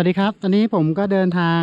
วัสดีครับ ตอนนี้ผมก็เดินทาง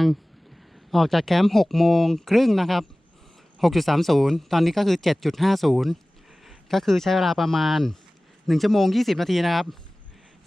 ออกจากแคมป์6โมงครึ่งนะครับ 6.30 ตอนนี้ก็คือ 7.50 ก็คือใช้เวลาประมาณ 1 ชั่วโมง 20 นาทีนะครับ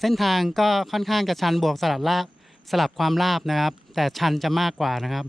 เส้นทางก็ค่อนข้างจะชันบวกสลับลาบสลับความลาบนะครับ แต่ชันจะมากกว่านะครับ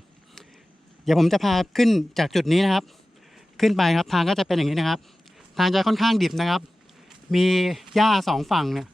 เดี๋ยวผมจะพาขึ้นจากจุดนี้นะครับ ขึ้นไปครับทางก็จะเป็นอย่างนี้นะครับ ทางจะค่อนข้างดิบนะครับ มีหญ้าสองฝั่งเนี่ย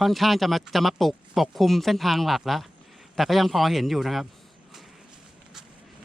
ค่อนข้างจะมาจะมาปกปกคลุมเส้นทางหลักแล้วแต่ก็ยังพอเห็นอยู่นะครับ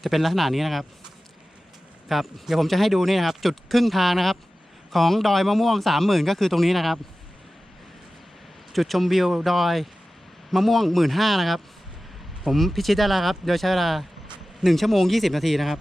จะเป็นลักษณะนี้นะครับ ครับ เดี๋ยวผมจะให้ดูนี่นะครับ จุดครึ่งทางนะครับ ของดอยมะม่วงสามหมื่นก็คือตรงนี้นะครับ จุดชมวิวดอยมะม่วงหมื่นห้านะครับ ผมพิชิตได้แล้วครับ โดยใช้เวลาหนึ่งชั่วโมงยี่สิบนาทีนะครับ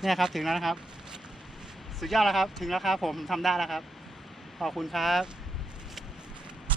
เนี่ยครับถึงแล้วนะครับ สุดยอดแล้วครับ ถึงแล้วครับผมทำได้แล้วครับ ขอบคุณครับ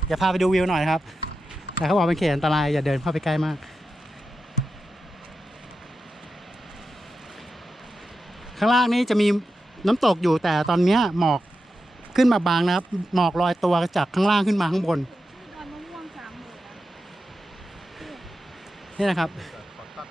อย่าพาไปดูวิวหน่อยนะครับ แต่เขาบอกเป็นเขตอันตรายอย่าเดินเข้าไปใกล้มาก ข้างล่างนี้จะมีน้ำตกอยู่แต่ตอนเนี้ยหมอกขึ้นมาบางนะครับ หมอกลอยตัวจากข้างล่างขึ้นมาข้างบนดอนมะม่วงสามหมื่นอะนี่นะครับขอตั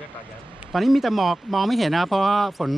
ด้วยที่ถือเรียกกายันตอนนี้มีแต่หมอกมองไม่เห็นนะครับเพราะว่าฝน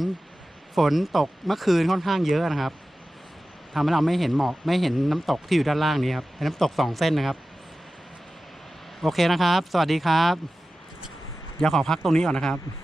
ฝนตกเมื่อคืนค่อนข้างเยอะนะครับทำให้เราไม่เห็นหมอกไม่เห็นน้ำตกที่อยู่ด้านล่างนี้ครับเป็นน้ำตกสองเส้นนะครับ โอเคนะครับ สวัสดีครับเดี๋ยวขอพักตรงนี้ก่อนนะครับ